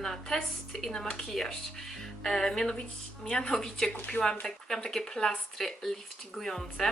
na test i na makijaż. E, mianowicie, mianowicie kupiłam, tak, kupiłam takie plastry liftingujące.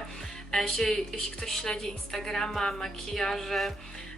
E, jeśli, jeśli ktoś śledzi Instagrama, makijaże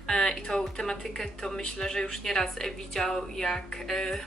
e, i tą tematykę, to myślę, że już nieraz widział jak e,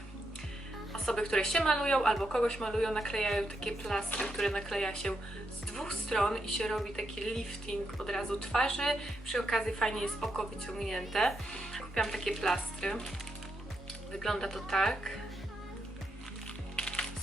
osoby, które się malują albo kogoś malują, naklejają takie plastry, które nakleja się z dwóch stron i się robi taki lifting od razu twarzy. Przy okazji fajnie jest oko wyciągnięte. Kupiłam takie plastry. Wygląda to tak.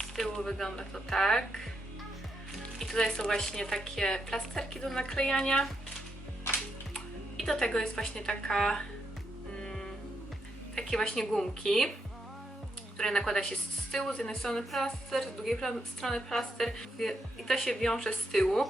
Z tyłu wygląda to tak. I tutaj są właśnie takie plasterki do naklejania. I do tego jest właśnie taka mm, takie właśnie gumki które nakłada się z tyłu, z jednej strony plaster, z drugiej strony plaster i to się wiąże z tyłu.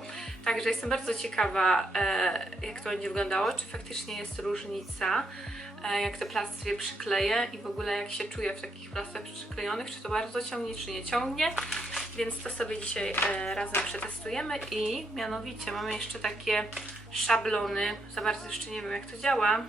Także jestem bardzo ciekawa, e, jak to będzie wyglądało, czy faktycznie jest różnica, jak te plastry przykleję i w ogóle jak się czuję w takich plastrach przyklejonych, czy to bardzo ciągnie, czy nie ciągnie. Więc to sobie dzisiaj e, razem przetestujemy i mianowicie mamy jeszcze takie szablony. Za bardzo jeszcze nie wiem jak to działa.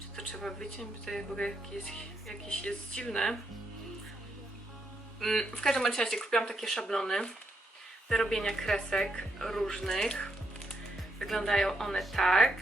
Czy to trzeba wyciąć, bo to w ogóle jakieś, jakieś jest dziwne. Mm, W każdym razie kupiłam takie szablony do robienia kresek różnych. Wyglądają one tak.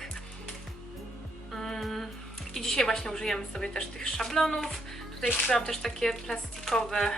Mm, I dzisiaj właśnie użyjemy sobie też tych szablonów. Tutaj kupiłam też takie plastikowe e,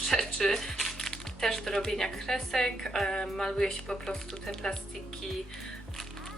rzeczy, też do robienia kresek. E, maluje się po prostu te plastiki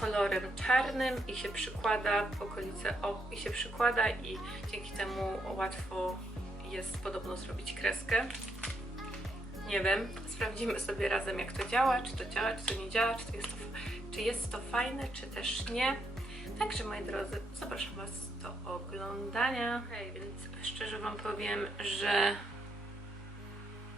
kolorem czarnym i się przykłada w okolice ok i się przykłada i dzięki temu łatwo jest podobno zrobić kreskę. Nie wiem, sprawdzimy sobie razem jak to działa, czy to działa, czy to nie działa, czy, to jest, to, czy jest to fajne, czy też nie. Także moi drodzy, zapraszam Was do oglądania. Hej, więc szczerze Wam powiem, że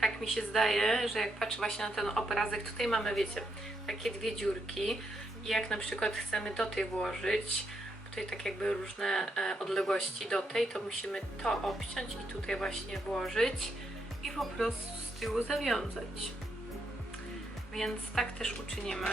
tak mi się zdaje, że jak patrzę właśnie na ten obrazek, tutaj mamy, wiecie, takie dwie dziurki i jak na przykład chcemy do tej włożyć, tutaj tak jakby różne e, odległości do tej, to musimy to obciąć i tutaj właśnie włożyć i po prostu z tyłu zawiązać. Więc tak też uczynimy.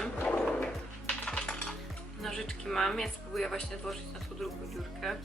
Nożyczki mam, ja spróbuję właśnie włożyć na tą drugą dziurkę,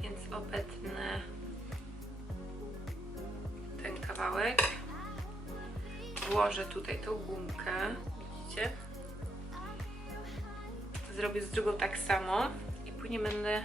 więc obetnę ten kawałek. Włożę tutaj tą gumkę, widzicie? Zrobię z drugą tak samo i później będę e,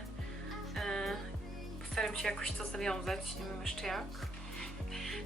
postaram się jakoś to zawiązać, nie wiem jeszcze jak.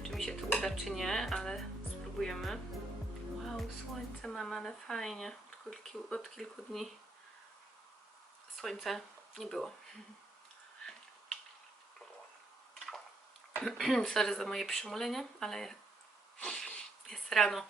Czy mi się to uda, czy nie, ale spróbujemy. Wow, słońce mam, ale fajnie. Od kilku, od kilku dni słońca nie było. Sorry za moje przymulenie, ale jest rano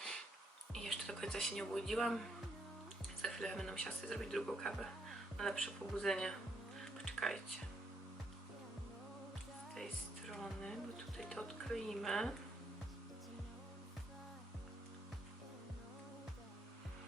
i jeszcze do końca się nie obudziłam. Za chwilę będę musiała sobie zrobić drugą kawę na lepsze pobudzenie. Poczekajcie. Z tej strony, bo tutaj to odkroimy.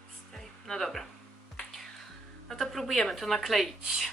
Z tej. No dobra. No to próbujemy to nakleić.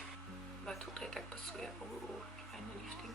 Chyba tutaj tak pasuje. Uuu, fajny lifting.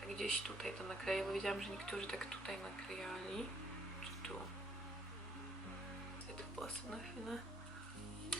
Tak gdzieś tutaj to nakleję, bo widziałam, że niektórzy tak tutaj naklejali. Czy tu? Chcę te włosy na chwilę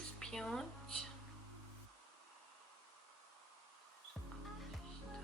spiąć.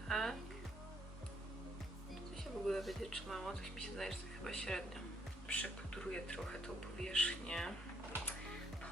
Tak. To się w ogóle będzie trzymało, coś mi się zdaje, że to chyba średnio. Przepudruję trochę tą powierzchnię,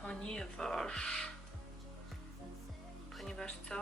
ponieważ... Ponieważ co?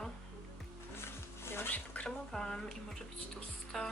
Ja już się pokremowałam i może być tłusta.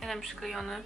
Jeden przyklejony.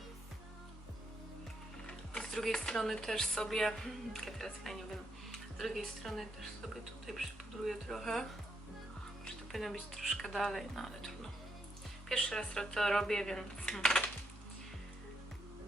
Z drugiej strony też sobie, jak teraz fajnie wiem, z drugiej strony też sobie tutaj przypudruję trochę. Czy to powinno być troszkę dalej, no ale trudno. Pierwszy raz to robię, więc hmm,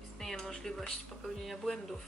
istnieje możliwość popełnienia błędów.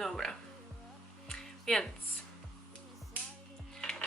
Dobra. Więc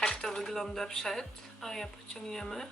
tak to wygląda przed, a ja pociągniemy.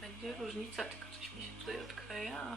Będzie różnica, tylko coś mi się tutaj odkleja.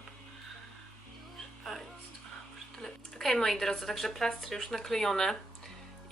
Proszę Państwa. tyle- Okej, moi drodzy, także plastry już naklejone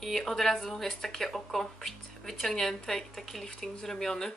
i od razu jest takie oko wyciągnięte i taki lifting zrobiony.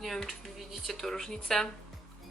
Nie wiem, czy wy widzicie tu różnicę,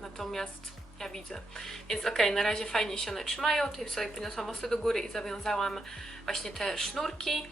natomiast ja widzę. Więc okej, na razie fajnie się one trzymają. Tutaj sobie podniosłam włosy do góry i zawiązałam właśnie te sznurki.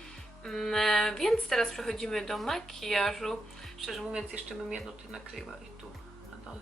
Mm, więc teraz przechodzimy do makijażu. Szczerze mówiąc, jeszcze bym jedno tutaj nakryła i tu na dole.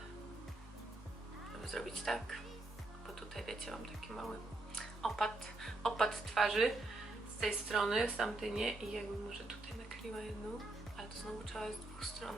Żeby zrobić tak, bo tutaj wiecie, mam taki mały opad, opad twarzy z tej strony, z tamtej nie i jakby może tutaj nakryła jedną, ale to znowu trzeba z dwóch stron.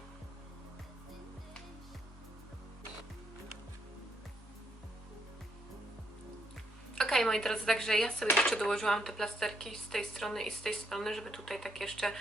Okej, moi drodzy, także ja sobie jeszcze dołożyłam te plasterki z tej strony i z tej strony, żeby tutaj tak jeszcze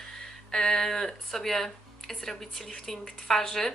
e, sobie zrobić lifting twarzy.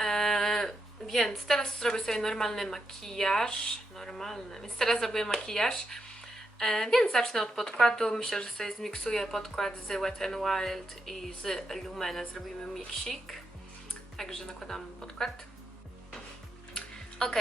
E, więc teraz zrobię sobie normalny makijaż. Normalny. Więc teraz zrobię makijaż. E, więc zacznę od podkładu. Myślę, że sobie zmiksuję podkład z Wet n Wild i z Lumene. Zrobimy miksik. Także nakładam podkład. Ok.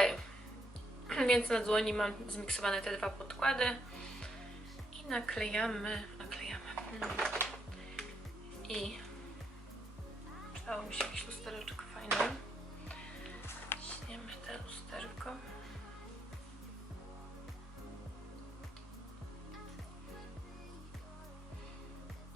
Więc na dłoni mam zmiksowane te dwa podkłady. I naklejamy. Naklejamy. Mm. I przydało mi się jakieś lustereczko fajne. Śniemy te lusterko.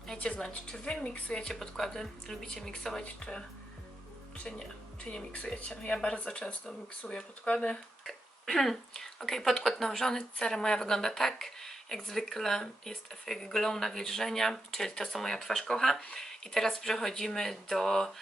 Dajcie znać, czy wy miksujecie podkłady, lubicie miksować, czy, czy nie, czy nie miksujecie. Ja bardzo często miksuję podkłady. ok, podkład nałożony, cera moja wygląda tak. Jak zwykle jest efekt glow nawilżenia, czyli to, co moja twarz kocha. I teraz przechodzimy do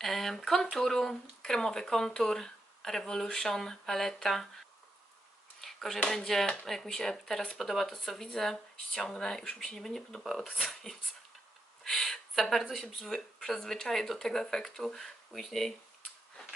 em, konturu, kremowy kontur, Revolution paleta. Gorzej będzie, jak mi się teraz podoba to, co widzę, ściągnę, już mi się nie będzie podobało to, co widzę. Za bardzo się przyzwy- przyzwyczaję do tego efektu, później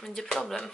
będzie problem.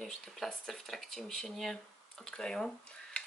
Nadzieję, że te plastry w trakcie mi się nie odkleją,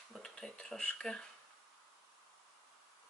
bo tutaj troszkę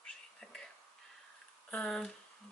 muszę je tak e,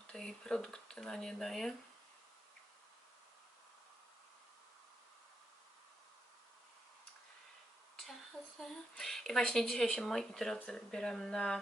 tutaj produkt na nie daje. I właśnie dzisiaj się moi drodzy wybieram na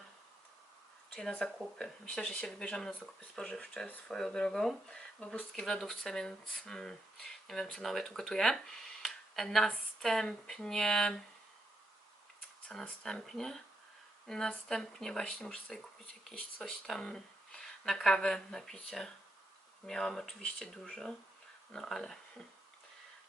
czyli na zakupy. Myślę, że się wybierzemy na zakupy spożywcze swoją drogą, bo pustki w lodówce, więc mm, nie wiem co na obiad gotuję. Następnie. Co następnie? Następnie właśnie muszę sobie kupić jakieś coś tam na kawę, na picie. Miałam oczywiście dużo, no ale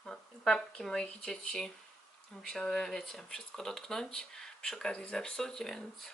no, babki moich dzieci musiały, wiecie, wszystko dotknąć, przy okazji zepsuć, więc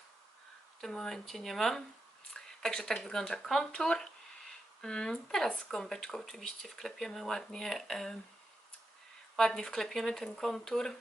w tym momencie nie mam. Także tak wygląda kontur. Mm, Teraz gąbeczką oczywiście wklepiemy ładnie ładnie wklepiemy ten kontur.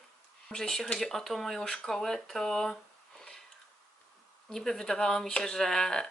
Że jeśli chodzi o tą moją szkołę, to niby wydawało mi się, że,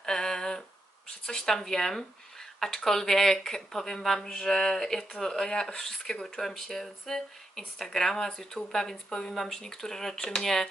e, że coś tam wiem, aczkolwiek powiem Wam, że ja to ja wszystkiego uczyłam się z Instagrama, z YouTube'a, więc powiem Wam, że niektóre rzeczy mnie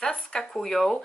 zaskakują,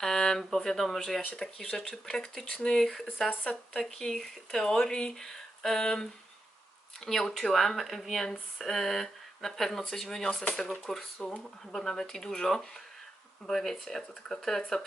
em, bo wiadomo, że ja się takich rzeczy praktycznych, zasad takich, teorii nie uczyłam, więc y, na pewno coś wyniosę z tego kursu, bo nawet i dużo. Bo wiecie, ja to tylko tyle, co y,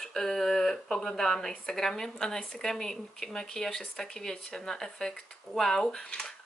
poglądałam na Instagramie, a na Instagramie maki- makijaż jest taki, wiecie, na efekt wow,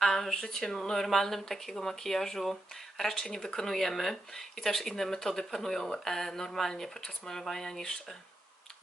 a w życiu normalnym takiego makijażu raczej nie wykonujemy i też inne metody panują e, normalnie podczas malowania niż e,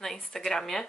na Instagramie,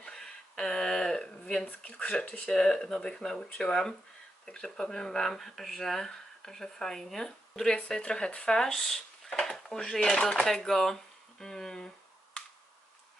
e, więc kilku rzeczy się nowych nauczyłam. Także powiem Wam, że, że fajnie. Pudruję sobie trochę twarz. Użyję do tego mm,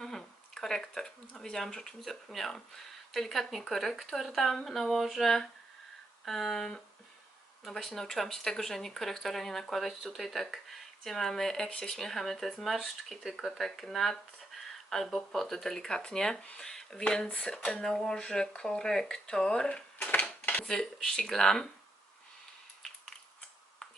mhm, korektor. No, że o czymś zapomniałam. Delikatnie korektor dam, nałożę. Em, no właśnie nauczyłam się tego, że nie korektora nie nakładać tutaj tak, gdzie mamy, jak się śmiechamy, te zmarszczki, tylko tak nad albo pod delikatnie. Więc nałożę korektor z Shiglam.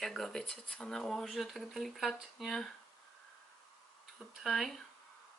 Ja go, wiecie co, nałożę tak delikatnie tutaj,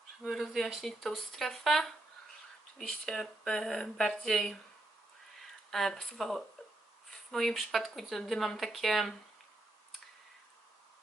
żeby rozjaśnić tą strefę. Oczywiście e, bardziej e, pasowało w moim przypadku, gdy mam takie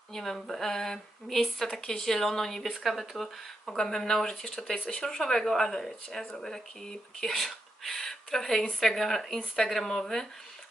nie wiem, e, miejsca takie zielono-niebieskawe, to mogłabym nałożyć jeszcze tutaj coś różowego, ale wiecie, ja zrobię taki makijaż trochę instagra instagramowy,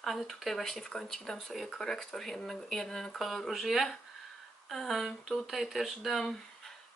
ale tutaj właśnie w kącie dam sobie korektor, jeden, jeden kolor użyję. E, tutaj też dam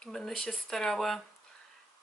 i będę się starała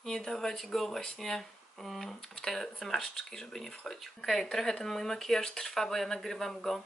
nie dawać go właśnie mm, w te zmarszczki, żeby nie wchodził. Okej, trochę ten mój makijaż trwa, bo ja nagrywam go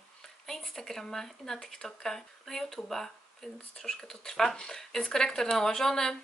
na Instagrama i na TikToka, na YouTube'a, więc troszkę to trwa. Więc korektor nałożony.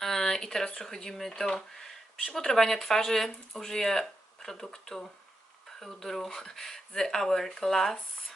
E, I teraz przechodzimy do przypudrowania twarzy. Użyję produktu pudru z Hourglass.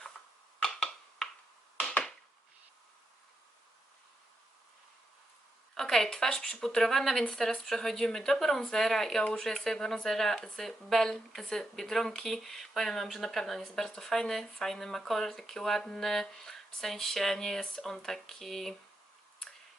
Ok, twarz przypudrowana, więc teraz przechodzimy do bronzera. Ja użyję sobie bronzera z Bell, z Biedronki. Powiem Wam, że naprawdę on jest bardzo fajny. Fajny ma kolor, taki ładny. W sensie nie jest on taki...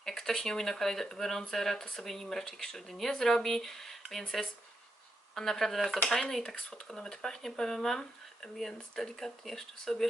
Jak ktoś nie umie nakładać bronzera, to sobie nim raczej krzywdy nie zrobi. Więc jest on naprawdę bardzo fajny i tak słodko nawet pachnie, powiem Wam. Więc delikatnie jeszcze sobie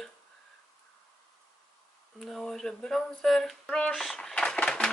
nałożę bronzer. Róż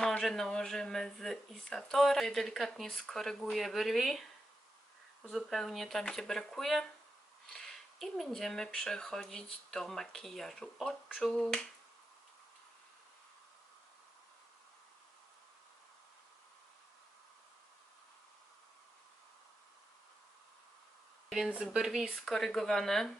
może nałożymy z Izatora. Delikatnie skoryguję brwi. Zupełnie tam, gdzie brakuje. I będziemy przechodzić do makijażu oczu. Więc brwi skorygowane.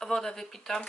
Woda wypita.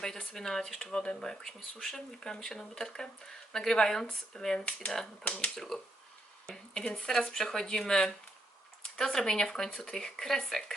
Wejdę sobie nalać jeszcze wodę, bo jakoś mnie suszy. Wypiłam jeszcze jedną butelkę nagrywając, więc idę napełnić drugą. Więc teraz przechodzimy do zrobienia w końcu tych kresek.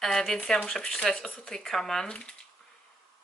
E, więc ja muszę przeczytać o co tutaj kaman.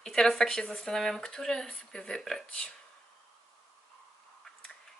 I teraz tak się zastanawiam, które sobie wybrać.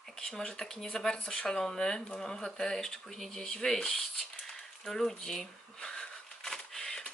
Jakiś może taki nie za bardzo szalony, bo mam ochotę jeszcze później gdzieś wyjść do ludzi.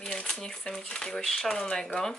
Więc nie chcę mieć jakiegoś szalonego.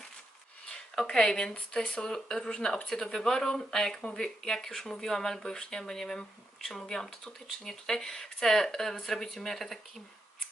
Ok, więc tutaj są różne opcje do wyboru, a jak, mówi, jak już mówiłam, albo już nie, bo nie wiem, czy mówiłam to tutaj, czy nie tutaj, chcę e, zrobić w miarę taki,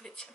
wiecie,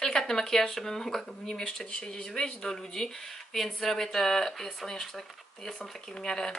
delikatny makijaż, żebym mogła w nim jeszcze dzisiaj gdzieś wyjść do ludzi, więc zrobię te, jest on jeszcze tak, jest on taki w miarę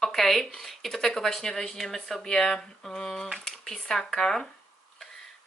ok. I do tego właśnie weźmiemy sobie mm, pisaka.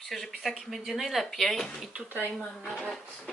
Myślę, że pisaki będzie najlepiej i tutaj mam nawet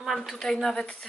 Mam tutaj nawet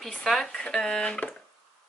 pisak, e,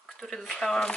który dostałam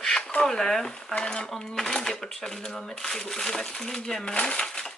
w szkole, ale nam on nie będzie potrzebny, bo my takiego używać nie będziemy,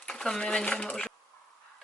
tylko my będziemy używać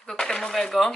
tego kremowego.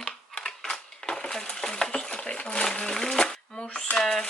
Także gdzieś tutaj on był. Muszę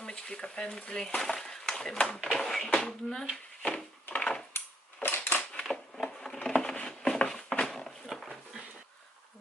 umyć kilka pędzli. Tutaj mam trudne.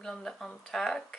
Wygląda on tak.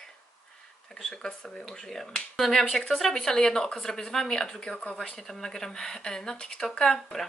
Także go sobie użyjemy. Zastanawiałam się jak to zrobić, ale jedno oko zrobię z Wami, a drugie oko właśnie tam nagram e, na TikToka. Dobra.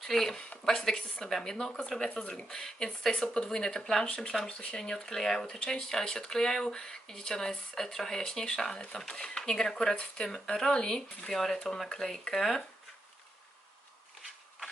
Czyli właśnie tak się zastanawiałam, jedno oko zrobię, a co z drugim. Więc tutaj są podwójne te plansze, myślałam, że to się nie odklejają te części, ale się odklejają. Widzicie, ona jest e, trochę jaśniejsza, ale to nie gra akurat w tym roli. Biorę tą naklejkę.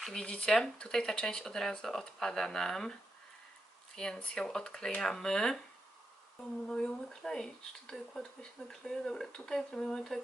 I widzicie, tutaj ta część od razu odpada nam, więc ją odklejamy. Mną ją nakleić. Czy to jak łatwo się nakleja? Dobra, tutaj zrobimy tak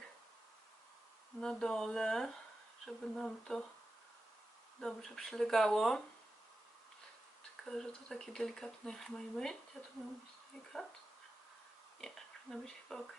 na dole, żeby nam to dobrze przylegało. Tylko, że to takie delikatne ma być. Ja to mam być delikatne? Nie, powinno być chyba ok.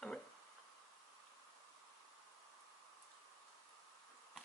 Dobra.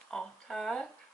O, tak.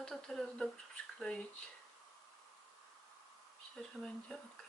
Trzeba to teraz dobrze przykleić. Myślę, że będzie ok.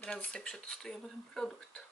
Od razu sobie przetestujemy ten produkt.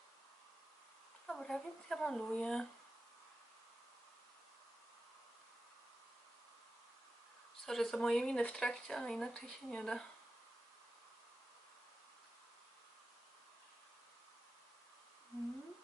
Dobra, więc ja maluję. Sorry za moje miny w trakcie, ale inaczej się nie da. Mhm.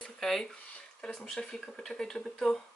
Jest ok. Teraz muszę chwilkę poczekać, żeby to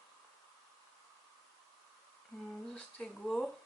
wystygło.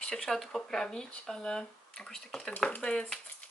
Jeszcze trzeba to poprawić, ale jakoś takie to grube jest.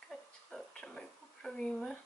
Czekajcie, zobaczymy jak poprawimy.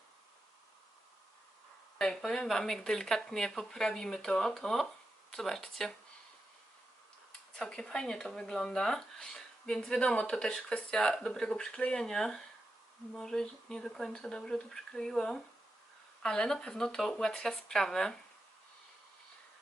Okay, powiem wam, jak delikatnie poprawimy to, to zobaczcie. Całkiem fajnie to wygląda. Więc wiadomo, to też kwestia dobrego przyklejenia. Może nie do końca dobrze to przykleiłam. Ale na pewno to ułatwia sprawę.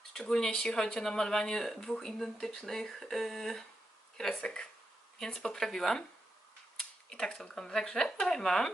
Szczególnie jeśli chodzi o namalowanie dwóch identycznych yy, kresek. Więc poprawiłam. I tak to wygląda. Także powiem Wam,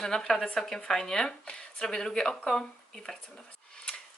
że naprawdę całkiem fajnie. Zrobię drugie oko i wracam do Was.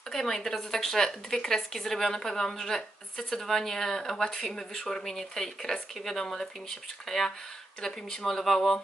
Ok, moi drodzy, także dwie kreski zrobione. Powiem Wam, że zdecydowanie łatwiej mi wyszło robienie tej kreski. Wiadomo, lepiej mi się przykleja, lepiej mi się malowało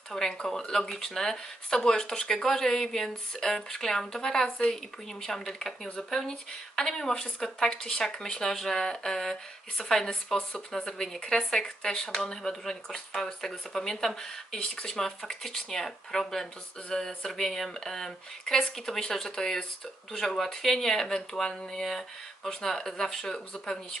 tą ręką logiczne. Z to było już troszkę gorzej, więc e, przyklejałam dwa razy i później musiałam delikatnie uzupełnić, ale mimo wszystko tak czy siak myślę, że e, jest to fajny sposób na zrobienie kresek. Te szablony chyba dużo nie kosztowały, z tego co pamiętam. Jeśli ktoś ma faktycznie problem ze zrobieniem e, kreski, to myślę, że to jest duże ułatwienie. Ewentualnie można zawsze uzupełnić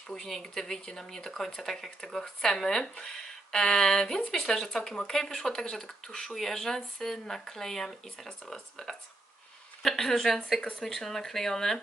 później, gdy wyjdzie nam nie do końca tak, jak tego chcemy. E, więc myślę, że całkiem ok wyszło, także tak tuszuję rzęsy, naklejam i zaraz do Was wracam. rzęsy kosmiczne naklejone,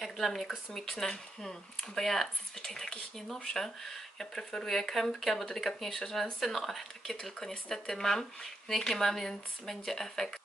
jak dla mnie kosmiczne, hmm, bo ja zazwyczaj takich nie noszę. Ja preferuję kępki albo delikatniejsze rzęsy, no ale takie tylko niestety mam. Innych nie mam, więc będzie efekt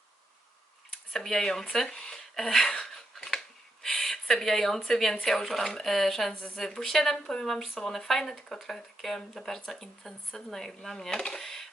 zabijający. E, zabijający, więc ja użyłam e, rzęs z W7. Powiem Wam, że są one fajne, tylko trochę takie bardzo intensywne jak dla mnie.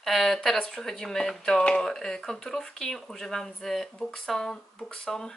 E, teraz przechodzimy do e, konturówki. Używam z Buxom. Buxom.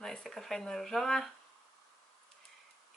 No jest taka fajna różowa.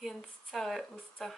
Więc całe usta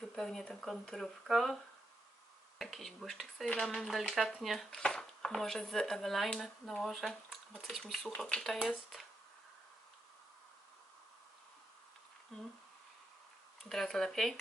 wypełnię tą konturówką. Jakiś błyszczyk sobie damy delikatnie. Może z Eveline nałożę, bo coś mi sucho tutaj jest. Od razu lepiej.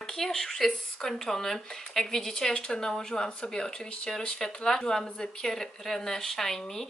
Makijaż już jest skończony. Jak widzicie, jeszcze nałożyłam sobie oczywiście rozświetlacz. Użyłam z Pierre René Shiny.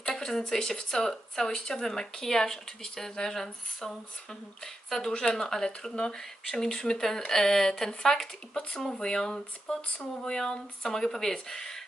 I tak prezentuje się w ca całościowy makijaż. Oczywiście te rzęsy są za duże, no ale trudno. Przemilczmy ten, e, ten fakt i podsumowując, podsumowując, co mogę powiedzieć?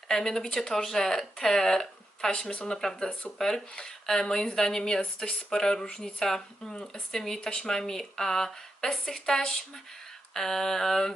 E, mianowicie to, że te taśmy są naprawdę super. E, moim zdaniem jest dość spora różnica mm, z tymi taśmami, a bez tych taśm.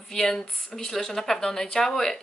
Więc myślę, że naprawdę one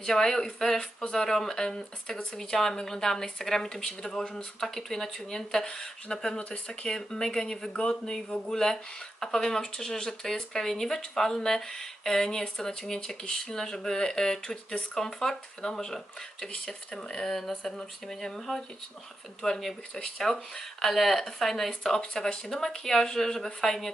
działają, i wbrew pozorom z tego co widziałam, oglądałam na Instagramie, to mi się wydawało, że one są takie tutaj naciągnięte, że na pewno to jest takie mega niewygodne i w ogóle, a powiem Wam szczerze, że to jest prawie niewyczuwalne, e, nie jest to naciągnięcie jakieś silne, żeby e, czuć dyskomfort, wiadomo, że oczywiście w tym e, na zewnątrz nie będziemy chodzić, no ewentualnie jakby ktoś chciał, ale fajna jest to opcja właśnie do makijażu, żeby fajnie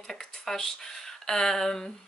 tak twarz em,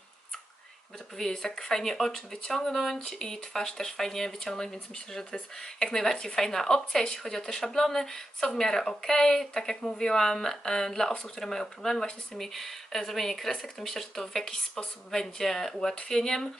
jakby to powiedzieć, tak fajnie oczy wyciągnąć i twarz też fajnie wyciągnąć, więc myślę, że to jest jak najbardziej fajna opcja, jeśli chodzi o te szablony. Są w miarę ok, tak jak mówiłam, e, dla osób, które mają problemy właśnie z tymi e, zrobieniem kresek, to myślę, że to w jakiś sposób będzie ułatwieniem.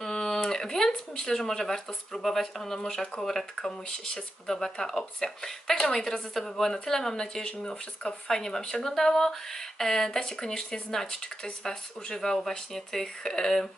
Mm, więc myślę, że może warto spróbować, a ono może akurat komuś się spodoba ta opcja. Także moi drodzy, to by było na tyle. Mam nadzieję, że mimo wszystko fajnie Wam się oglądało. E, dajcie koniecznie znać, czy ktoś z Was używał właśnie tych e,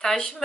taśm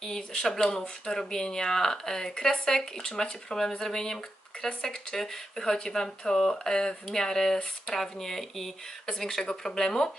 i szablonów do robienia e, kresek i czy macie problemy z robieniem kresek, czy wychodzi Wam to e, w miarę sprawnie i bez większego problemu.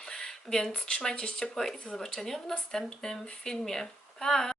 Więc trzymajcie się ciepło i do zobaczenia w następnym filmie. Bye.